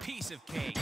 piece of cake.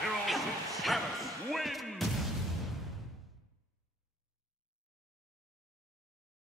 Zero six seven Win!